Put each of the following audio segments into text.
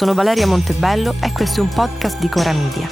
Sono Valeria Montebello e questo è un podcast di Cora Media.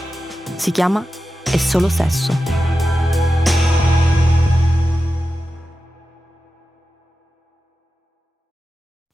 Si chiama È solo sesso.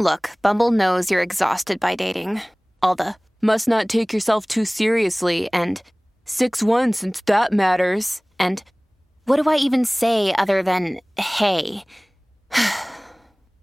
Look, Bumble knows you're exhausted by dating. All the must not take yourself too seriously and 6 1 since that matters. And what do I even say other than hey?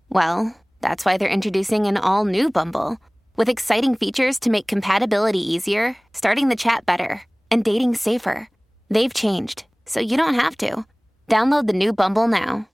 well, that's why they're introducing an all new Bumble with exciting features to make compatibility easier, starting the chat better, and dating safer. They've changed, so you don't have to. Download the new Bumble now.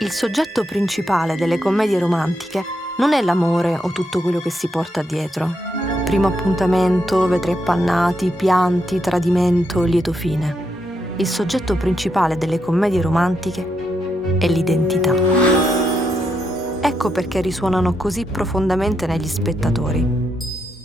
Il soggetto principale delle commedie romantiche non è l'amore o tutto quello che si porta dietro. Primo appuntamento, vetri appannati, pianti, tradimento, lieto fine. Il soggetto principale delle commedie romantiche è l'identità. Ecco perché risuonano così profondamente negli spettatori.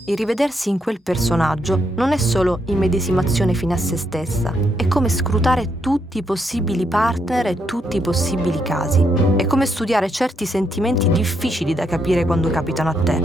Il rivedersi in quel personaggio non è solo immedesimazione fine a se stessa, è come scrutare tutti i possibili partner e tutti i possibili casi. È come studiare certi sentimenti difficili da capire quando capitano a te.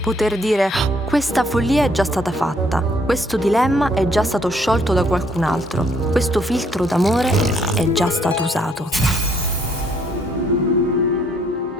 Poter dire questa follia è già stata fatta, questo dilemma è già stato sciolto da qualcun altro, questo filtro d'amore è già stato usato.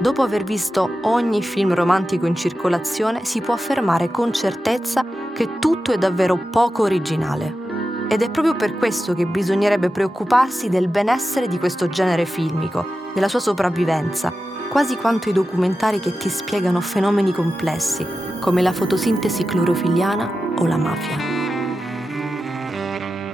Dopo aver visto ogni film romantico in circolazione, si può affermare con certezza che tutto è davvero poco originale. Ed è proprio per questo che bisognerebbe preoccuparsi del benessere di questo genere filmico, della sua sopravvivenza, quasi quanto i documentari che ti spiegano fenomeni complessi, come la fotosintesi clorofiliana o la mafia.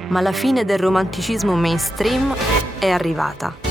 Ma la fine del romanticismo mainstream è arrivata.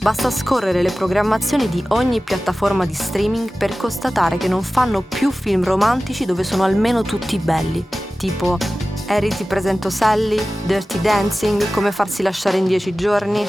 Basta scorrere le programmazioni di ogni piattaforma di streaming per constatare che non fanno più film romantici dove sono almeno tutti belli, tipo Harry ti presento Sally, Dirty Dancing, Come farsi lasciare in dieci giorni.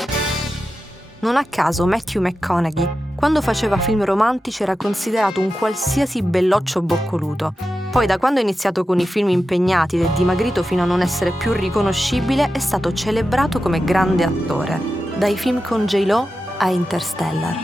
Non a caso Matthew McConaughey, quando faceva film romantici, era considerato un qualsiasi belloccio boccoluto. Poi da quando ha iniziato con i film impegnati ed è dimagrito fino a non essere più riconoscibile, è stato celebrato come grande attore. Dai film con J-Lo a Interstellar,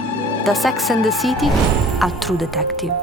da Sex and the City a True Detective.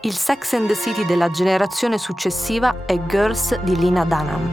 Il Sex and the City della generazione successiva è Girls di Lina Dunham.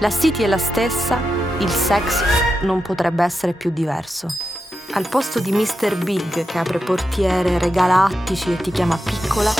La City è la stessa, il sex non potrebbe essere più diverso. Al posto di Mr. Big che apre portiere, regala attici e ti chiama piccola,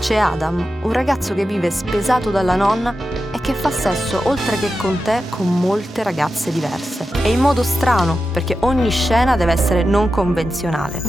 c'è Adam, un ragazzo che vive spesato dalla nonna e che fa sesso oltre che con te con molte ragazze diverse. E in modo strano, perché ogni scena deve essere non convenzionale.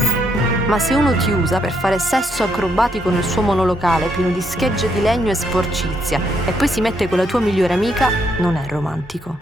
Ma se uno ti usa per fare sesso acrobatico nel suo monolocale pieno di schegge di legno e sporcizia e poi si mette con la tua migliore amica, non è romantico.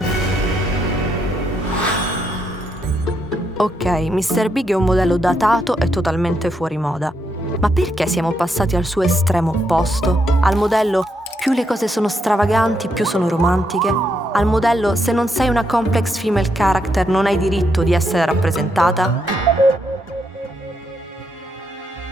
Ok, Mr. Big è un modello datato e totalmente fuori moda. Ma perché siamo passati al suo estremo opposto? Al modello più le cose sono stravaganti, più sono romantiche? Al modello se non sei una complex female character non hai diritto di essere rappresentata?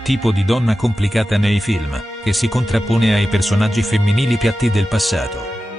Tipo di donna complicata nei film, che si contrappone ai personaggi femminili piatti del passato.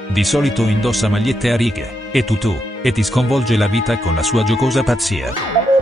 Di solito indossa magliette a righe, e tutù, e ti sconvolge la vita con la sua giocosa pazzia.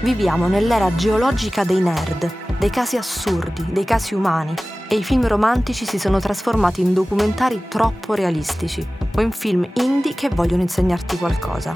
Viviamo nell'era geologica dei nerd, dei casi assurdi, dei casi umani, e i film romantici si sono trasformati in documentari troppo realistici o in film indie che vogliono insegnarti qualcosa.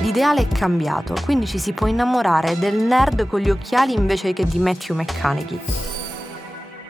L'ideale è cambiato, quindi ci si può innamorare del nerd con gli occhiali invece che di Matthew McConaughey.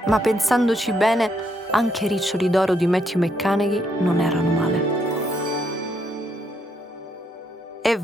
Ma pensandoci bene, anche i riccioli d'oro di Matthew McConaughey non erano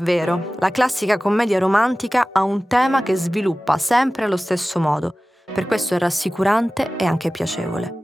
vero, la classica commedia romantica ha un tema che sviluppa sempre allo stesso modo, per questo è rassicurante e anche piacevole.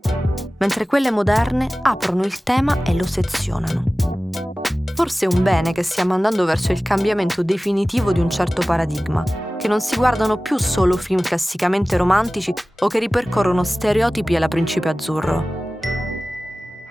Mentre quelle moderne aprono il tema e lo sezionano. Forse è un bene che stiamo andando verso il cambiamento definitivo di un certo paradigma, che non si guardano più solo film classicamente romantici o che ripercorrono stereotipi alla principe azzurro.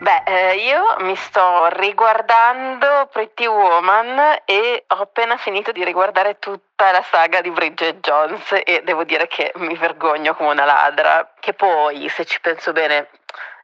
Beh, eh, io mi sto riguardando Pretty Woman e ho appena finito di riguardare tutta la saga di Bridget Jones e devo dire che mi vergogno come una ladra, che poi, se ci penso bene,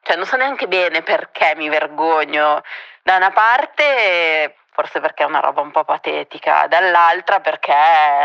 cioè non so neanche bene perché mi vergogno. Da una parte forse perché è una roba un po' patetica, dall'altra perché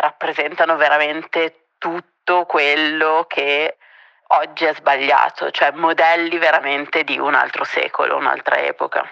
rappresentano veramente tutto quello che oggi è sbagliato, cioè modelli veramente di un altro secolo, un'altra epoca.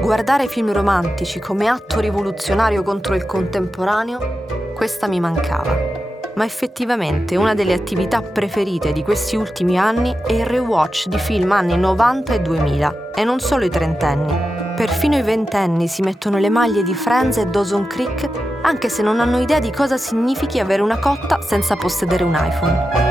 Guardare film romantici come atto rivoluzionario contro il contemporaneo, questa mi mancava. Ma effettivamente una delle attività preferite di questi ultimi anni è il rewatch di film anni 90 e 2000, e non solo i trentenni. Perfino i ventenni si mettono le maglie di Friends e Dawson Creek, anche se non hanno idea di cosa significhi avere una cotta senza possedere un iPhone.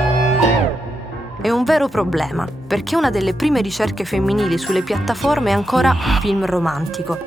È un vero problema, perché una delle prime ricerche femminili sulle piattaforme è ancora film romantico.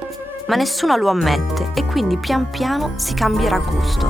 Ma nessuno lo ammette e quindi pian piano si cambierà gusto.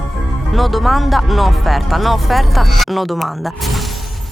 No domanda, no offerta, no offerta, no domanda.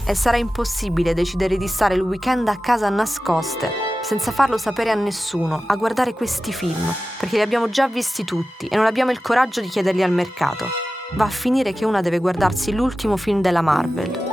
E sarà impossibile decidere di stare il weekend a casa nascoste senza farlo sapere a nessuno, a guardare questi film, perché li abbiamo già visti tutti e non abbiamo il coraggio di chiederli al mercato. Va a finire che una deve guardarsi l'ultimo film della Marvel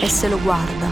e se lo guarda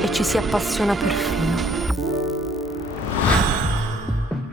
e ci si appassiona perfino.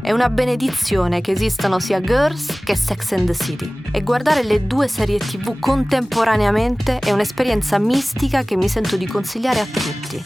È una benedizione che esistano sia Girls che Sex and the City e guardare le due serie tv contemporaneamente è un'esperienza mistica che mi sento di consigliare a tutti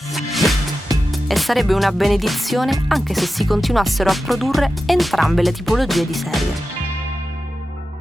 e sarebbe una benedizione anche se si continuassero a produrre entrambe le tipologie di serie.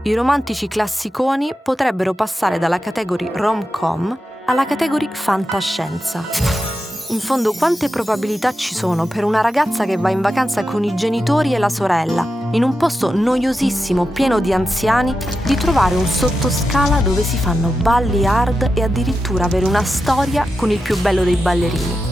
I romantici classiconi potrebbero passare dalla categoria rom-com alla categoria fantascienza. In fondo quante probabilità ci sono per una ragazza che va in vacanza con i genitori e la sorella, in un posto noiosissimo pieno di anziani, di trovare un sottoscala dove si fanno balli hard e addirittura avere una storia con il più bello dei ballerini?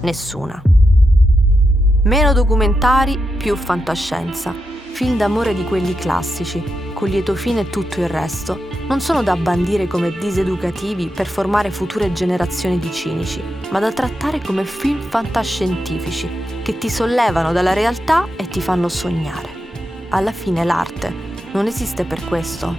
nessuna. Meno documentari, più fantascienza. Film d'amore di quelli classici, con lieto fine tutto il resto, non sono da bandire come diseducativi per formare future generazioni di cinici, ma da trattare come film fantascientifici, che ti sollevano dalla realtà e ti fanno sognare. Alla fine l'arte non esiste per questo,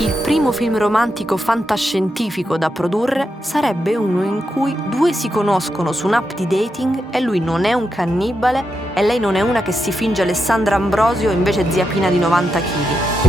il primo film romantico fantascientifico da produrre sarebbe uno in cui due si conoscono su un'app di dating e lui non è un cannibale e lei non è una che si finge Alessandra Ambrosio invece zia Pina di 90 kg.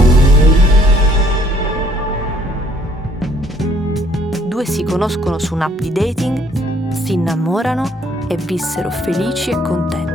Due si conoscono su un'app di dating, si innamorano e vissero felici e contenti.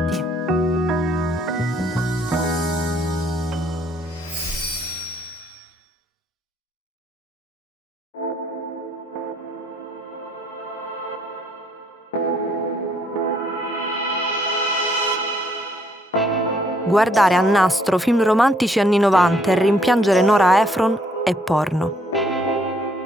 Guardare a nastro film romantici anni 90 e rimpiangere Nora Ephron è porno.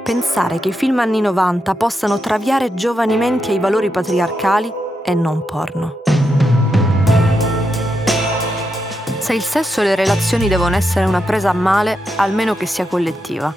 Pensare che i film anni 90 possano traviare giovani menti ai valori patriarcali è non porno. Se il sesso e le relazioni devono essere una presa a male, almeno che sia collettiva.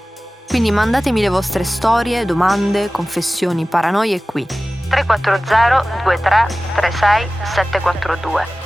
Quindi mandatemi le vostre storie, domande, confessioni, paranoie qui. 340 23 36 742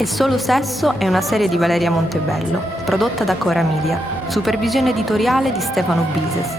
E Solo Sesso è una serie di Valeria Montebello, prodotta da Cora Media, supervisione editoriale di Stefano Bises.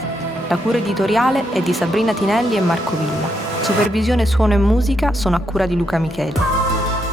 La cura editoriale è di Sabrina Tinelli e Marco Villa. Supervisione suono e musica sono a cura di Luca Micheli.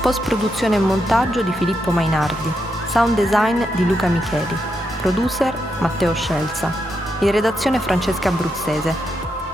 Post produzione e montaggio di Filippo Mainardi. Sound design di Luca Micheli. Producer Matteo Scelza. In redazione Francesca Abruzzese.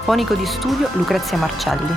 Fonico di studio Lucrezia Marcelli.